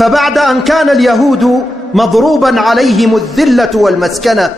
فبعد أن كان اليهود مضروبا عليهم الذلة والمسكنة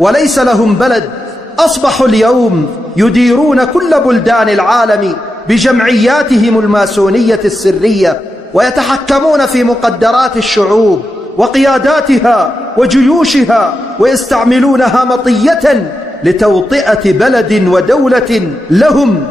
وليس لهم بلد أصبحوا اليوم يديرون كل بلدان العالم بجمعياتهم الماسونية السرية ويتحكمون في مقدرات الشعوب وقياداتها وجيوشها ويستعملونها مطية لتوطئة بلد ودولة لهم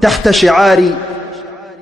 تحت شعار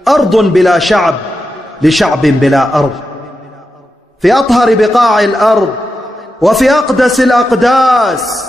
أرض بلا شعب. لشعب بلا أرض. في أطهر بقاع الأرض وفي أقدس الأقداس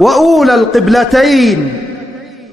وأولى القبلتين.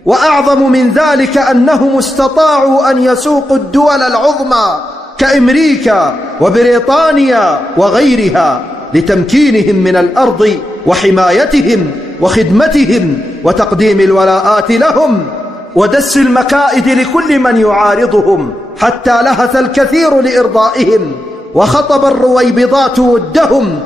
وأعظم من ذلك أنهم استطاعوا أن يسوقوا الدول العظمى كأمريكا وبريطانيا وغيرها لتمكينهم من الأرض وحمايتهم وخدمتهم وتقديم الولاءات لهم ودس المكائد لكل من يعارضهم. حتى لهث الكثير لإرضائهم وخطب الرويبضات ودهم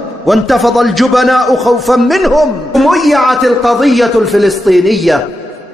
وانتفض الجبناء خوفا منهم. ميعت القضية الفلسطينية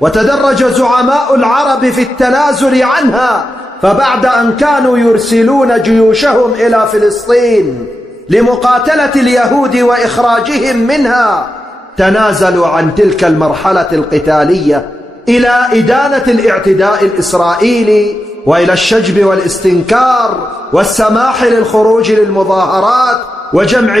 وتدرج زعماء العرب في التنازل عنها فبعد أن كانوا يرسلون جيوشهم إلى فلسطين لمقاتلة اليهود وإخراجهم منها تنازلوا عن تلك المرحلة القتالية إلى إدانة الاعتداء الإسرائيلي وإلى الشجب والاستنكار والسماح للخروج للمظاهرات وجمع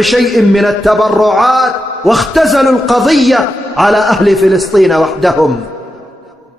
شيء من التبرعات واختزلوا القضية على أهل فلسطين وحدهم.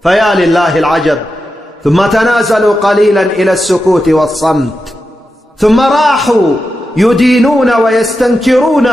فيا لله العجب ثم تنازلوا قليلا إلى السكوت والصمت ثم راحوا يدينون ويستنكرون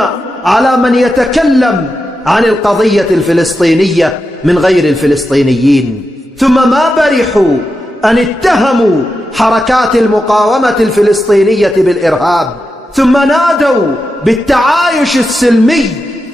على من يتكلم عن القضية الفلسطينية من غير الفلسطينيين ثم ما برحوا أن اتهموا حركات المقاومة الفلسطينية بالإرهاب ثم نادوا بالتعايش السلمي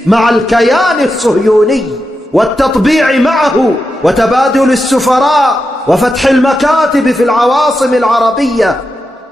مع الكيان الصهيوني والتطبيع معه وتبادل السفراء وفتح المكاتب في العواصم العربية.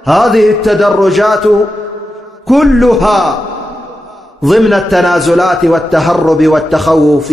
هذه التدرجات كلها ضمن التنازلات والتهرب والتخوف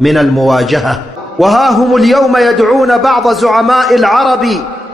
من المواجهة. وها هم اليوم يدعون بعض زعماء العرب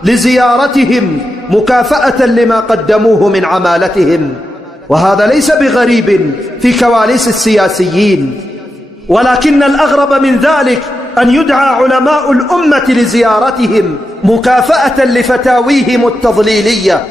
لزيارتهم مكافأة لما قدموه من عمالتهم. وهذا ليس بغريب في كواليس السياسيين. ولكن الأغرب من ذلك أن يدعى علماء الأمة لزيارتهم مكافأة لفتاويهم التضليلية.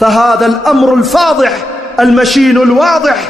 فهذا الأمر الفاضح المشين الواضح.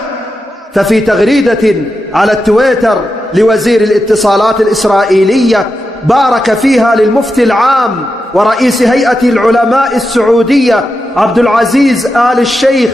ففي تغريدة على التويتر لوزير الاتصالات الإسرائيلية بارك فيها للمفتي العام ورئيس هيئة العلماء السعودية عبد العزيز آل الشيخ.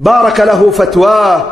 بارك له فتواه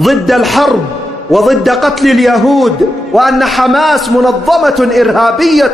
ضد الحرب وضد قتل اليهود وأن حماس منظمة إرهابية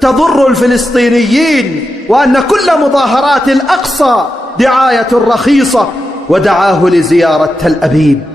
تضر الفلسطينيين وأن كل مظاهرات الأقصى دعاية رخيصة ودعاه لزيارة تل أبيب.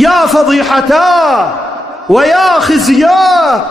يا فضيحتاه ويا خزياه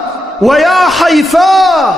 ويا حيفاه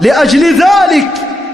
لأجل ذلك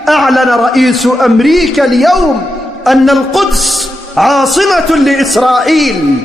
أعلن رئيس أمريكا اليوم أن القدس عاصمة لإسرائيل.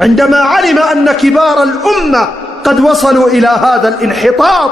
عندما علم أن كبار الأمة قد وصلوا إلى هذا الانحطاط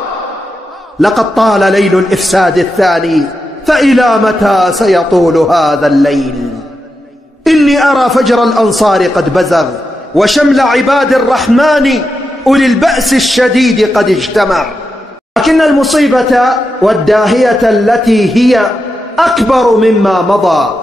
لقد طال ليل الإفساد الثاني فإلى متى سيطول هذا الليل؟ إني أرى فجر الأنصار قد بزغ وشمل عباد الرحمن أولي البأس الشديد قد اجتمع. لكن المصيبة والداهية التي هي أكبر مما مضى.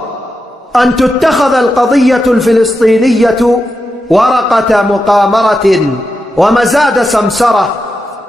أن تتخذ القضية الفلسطينية ورقة مقامرة ومزاد سمسرة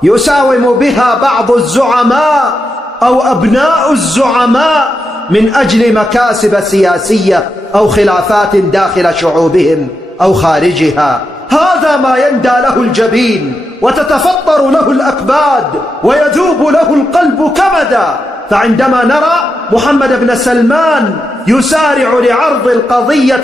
يساوم بها بعض الزعماء أو أبناء الزعماء من أجل مكاسب سياسية أو خلافات داخل شعوبهم. أو خارجها. هذا ما يندى له الجبين وتتفطر له الأكباد ويذوب له القلب كبدا فعندما نرى محمد بن سلمان يسارع لعرض القضية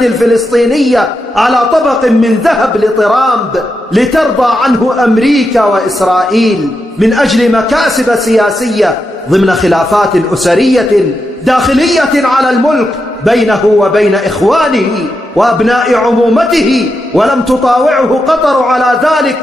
الفلسطينية على طبق من ذهب لطرامب لترضى عنه أمريكا وإسرائيل من أجل مكاسب سياسية ضمن خلافات أسرية داخلية على الملك بينه وبين إخوانه وأبناء عمومته ولم تطاوعه قطر على ذلك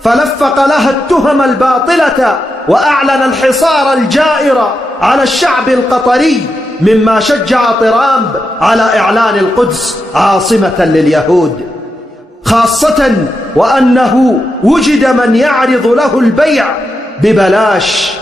فلفق لها التهم الباطلة وأعلن الحصار الجائر على الشعب القطري مما شجع طرامب على إعلان القدس عاصمة لليهود. خاصة وأنه وجد من يعرض له البيع ببلاش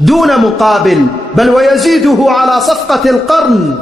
دون مقابل بل ويزيده على صفقة القرن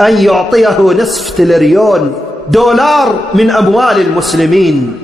أن يعطيه نصف تلريون دولار من أموال المسلمين.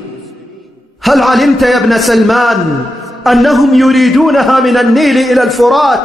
هل علمت يا ابن سلمان أنهم يريدونها من النيل إلى الفرات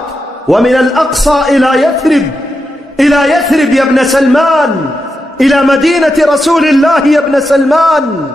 ومن الأقصى إلى يثرب؟ إلى يثرب يا ابن سلمان. إلى مدينة رسول الله يا ابن سلمان.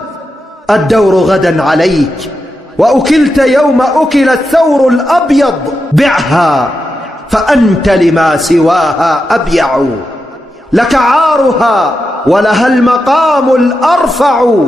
الدور غدا عليك وأكلت يوم أكل الثور الأبيض بعها فأنت لما سواها أبيع. لك عارها ولها المقام الأرفع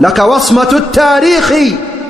لك وصمة التاريخ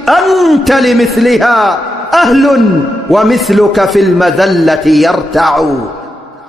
أنت لمثلها أهل ومثلك في المذلة يرتع.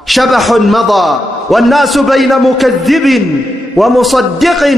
شبح مضى والناس بين مكذب ومصدق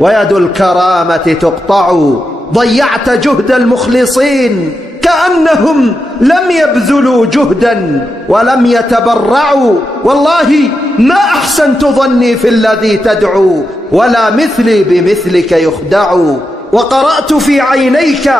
ويد الكرامة تقطع. ضيعت جهد المخلصين كأنهم لم يبذلوا جهدا ولم يتبرعوا. والله ما أحسنت ظني في الذي تدعو ولا مثلي بمثلك يخدع. وقرأت في عينيك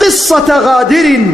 قصة غادر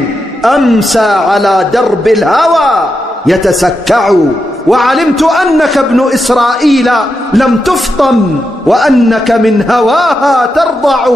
أمسى على درب الهوى يتسكع. وعلمت أنك ابن إسرائيل لم تفطم وأنك من هواها ترضع.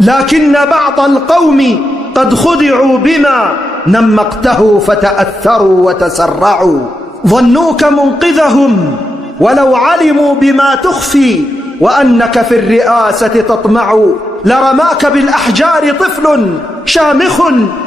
لكن بعض القوم قد خدعوا بما نمقته فتأثروا وتسرعوا. ظنوك منقذهم ولو علموا بما تخفي وأنك في الرئاسة تطمع. لرماك بالأحجار طفل شامخ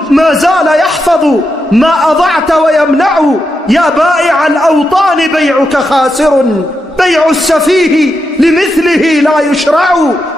ما زال يحفظ. ما أضعت ويمنع يا بائع الأوطان بيعك خاسر. بيع السفيه لمثله لا يشرع.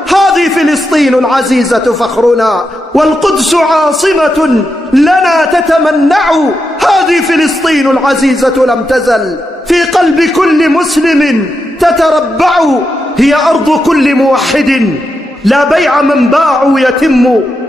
هذه فلسطين العزيزة فخرنا والقدس عاصمة لنا تتمنع. هذه فلسطين العزيزة لم تزل. في قلب كل مسلم تتربع. هي أرض كل موحد. لا بيع من باع يتم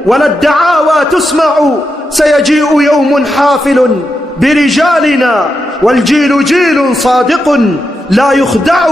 ولا الدعاوى تسمع. سيجيء يوم حافل برجالنا والجيل جيل صادق. لا يخدع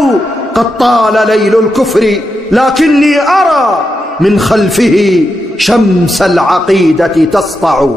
قد طال ليل الكفر لكني أرى من خلفه شمس العقيدة تسطع.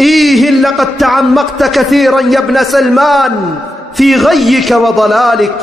إيه لقد تعمقت كثيرا يا ابن سلمان في غيك وضلالك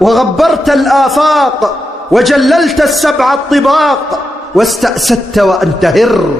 وغبرت الآفاق وجللت السبع الطباق واستأسدت وأنت هر.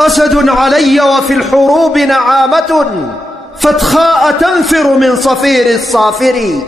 أسد علي وفي الحروب نعامة فتخاء تنفر من صفير الصافر.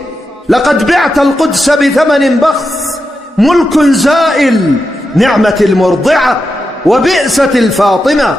لقد بعت القدس بثمن بخس ملك زائل نعمة المرضعة وبئسة الفاطمة.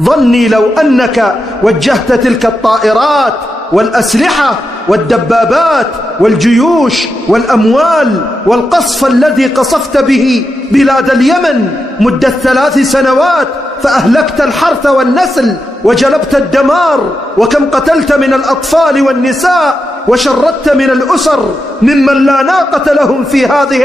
ظني لو أنك وجهت تلك الطائرات والأسلحة والدبابات والجيوش والأموال والقصف الذي قصفت به بلاد اليمن مدة ثلاث سنوات فأهلكت الحرث والنسل وجلبت الدمار وكم قتلت من الأطفال والنساء وشردت من الأسر ممن لا ناقة لهم في هذه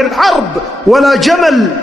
الحرب ولا جمل.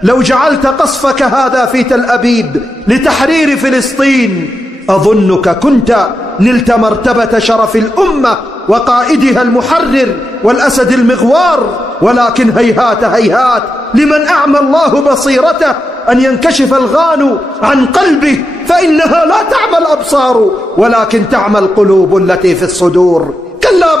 لو جعلت قصفك هذا في تل أبيب لتحرير فلسطين أظنك كنت نلت مرتبة شرف الأمة وقائدها المحرر والأسد المغوار. ولكن هيهات هيهات لمن أعمى الله بصيرته أن ينكشف الغان عن قلبه فإنها لا تعمى الأبصار ولكن تعمى القلوب التي في الصدور. كلا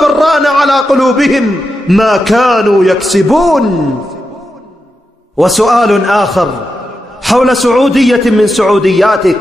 بران على قلوبهم ما كانوا يكسبون. وسؤال آخر حول سعودية من سعودياتك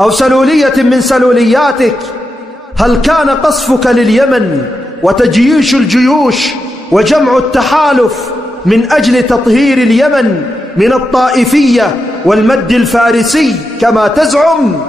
أو سلولية من سلولياتك هل كان قصفك لليمن وتجييش الجيوش وجمع التحالف من أجل تطهير اليمن من الطائفية والمد الفارسي كما تزعم؟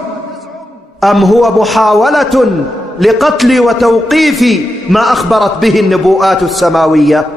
أم هو محاولة لقتل وتوقيف ما أخبرت به النبوءات السماوية.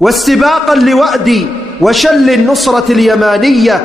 واستباقا لوأد وشل النصرة اليمانية.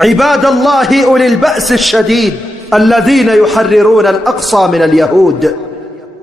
عباد الله أولي البأس الشديد الذين يحررون الأقصى من اليهود.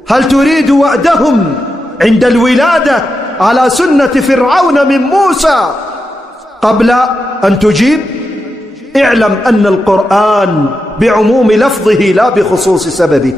هل تريد وأدهم عند الولادة على سنة فرعون من موسى؟ قبل أن تجيب اعلم أن القرآن بعموم لفظه لا بخصوص سببه.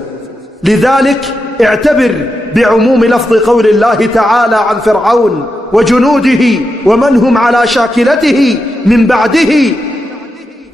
لذلك اعتبر بعموم لفظ قول الله تعالى عن فرعون وجنوده ومن هم على شاكلته من بعده.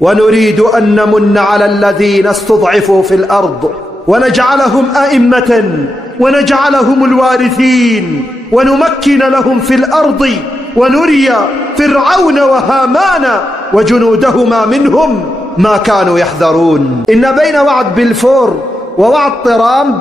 ونريد أن نمن على الذين استضعفوا في الأرض ونجعلهم أئمة ونجعلهم الوارثين ونمكن لهم في الأرض ونري فرعون وهامان وجنودهما منهم. ما كانوا يحذرون. إن بين وعد بلفور ووعد طرامب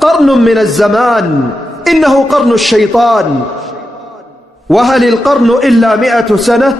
قرن من الزمان. إنه قرن الشيطان. وهل القرن إلا مئة سنة؟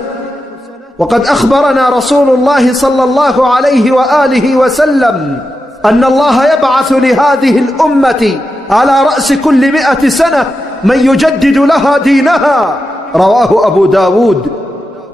وقد أخبرنا رسول الله صلى الله عليه وآله وسلم أن الله يبعث لهذه الأمة على رأس كل مئة سنة من يجدد لها دينها. رواه أبو داود.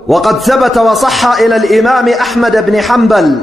وقد ثبت وصح إلى الإمام أحمد بن حنبل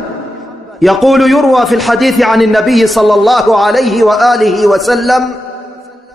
يقول يروى في الحديث عن النبي صلى الله عليه وآله وسلم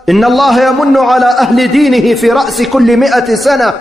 إن الله يمن على أهل دينه في رأس كل مئة سنة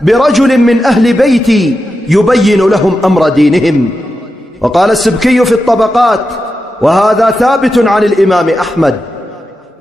برجل من أهل بيتي يبين لهم أمر دينهم. وقال السبكي في الطبقات وهذا ثابت عن الإمام أحمد.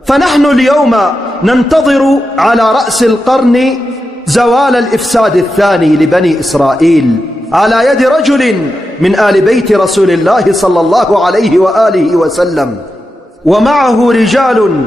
فنحن اليوم ننتظر على رأس القرن زوال الإفساد الثاني لبني إسرائيل. على يد رجل من آل بيت رسول الله صلى الله عليه وآله وسلم. ومعه رجال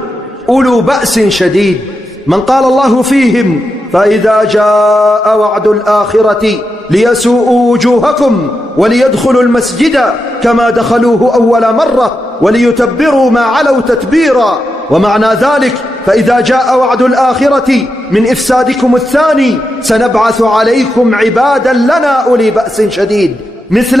أولو بأس شديد. من قال الله فيهم فإذا جاء وعد الآخرة ليسوءوا وجوهكم وليدخلوا المسجد كما دخلوه أول مرة وليتبروا ما علوا تتبيرا. ومعنى ذلك فإذا جاء وعد الآخرة من إفسادكم الثاني سنبعث عليكم عبادا لنا أولي بأس شديد. مثل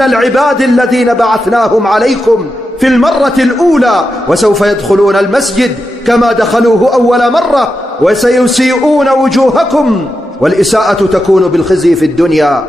العباد الذين بعثناهم عليكم في المرة الأولى وسوف يدخلون المسجد كما دخلوه أول مرة وسيسيئون وجوهكم والإساءة تكون بالخزي في الدنيا.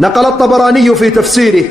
نقل الطبراني في تفسيره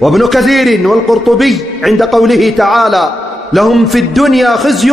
وابن كثير والقرطبي عند قوله تعالى لهم في الدنيا خزي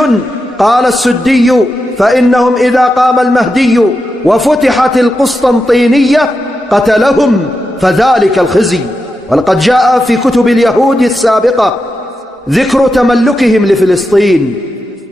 قال السدي فإنهم إذا قام المهدي وفتحت القسطنطينية قتلهم فذلك الخزي. ولقد جاء في كتب اليهود السابقة ذكر تملكهم لفلسطين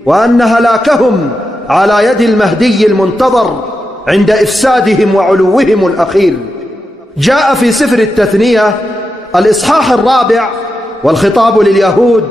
وأن هلاكهم على يد المهدي المنتظر عند إفسادهم وعلوهم الأخير. جاء في سفر التثنية الإصحاح الرابع والخطاب لليهود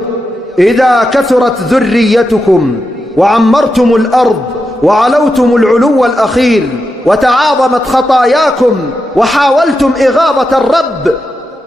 إذا كثرت ذريتكم. وعمرتم الأرض وعلوتم العلو الأخير وتعاظمت خطاياكم وحاولتم إغاظة الرب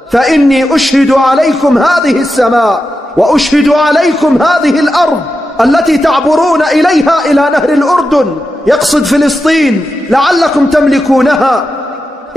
فإني أشهد عليكم هذه السماء وأشهد عليكم هذه الأرض التي تعبرون إليها إلى نهر الأردن يقصد فلسطين لعلكم تملكونها.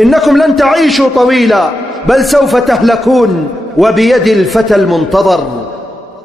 إنكم لن تعيشوا طويلا بل سوف تهلكون وبيد الفتى المنتظر.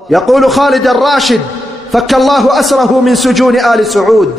يقول خالد الراشد فك الله أسره من سجون آل سعود.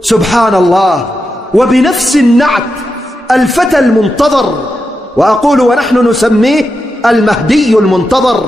سبحان الله وبنفس النعت الفتى المنتظر. وأقول ونحن نسميه المهدي المنتظر.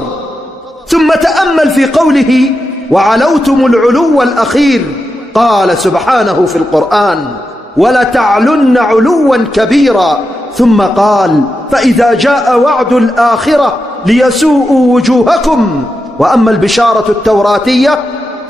ثم تأمل في قوله وعلوتم العلو الأخير. قال سبحانه في القرآن ولتعلن علوا كبيرا. ثم قال فإذا جاء وعد الآخرة ليسوءوا وجوهكم. وأما البشارة التوراتية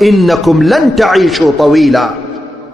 إنكم لن تعيشوا طويلا.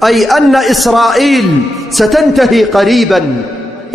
أي أن إسرائيل ستنتهي قريبا.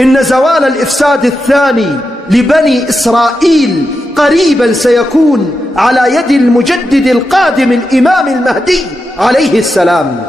إن زوال الإفساد الثاني لبني إسرائيل قريبا سيكون على يد المجدد القادم الإمام المهدي عليه السلام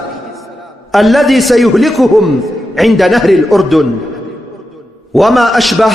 الذي سيهلكهم عند نهر الأردن. وما أشبه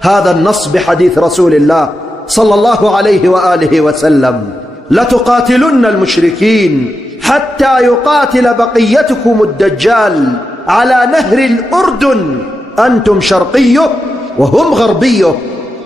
هذا النص بحديث رسول الله صلى الله عليه وآله وسلم. لتقاتلن المشركين حتى يقاتل بقيتكم الدجال على نهر الأردن. أنتم شرقيه وهم غربيه.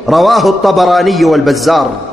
رواه الطبراني والبزار.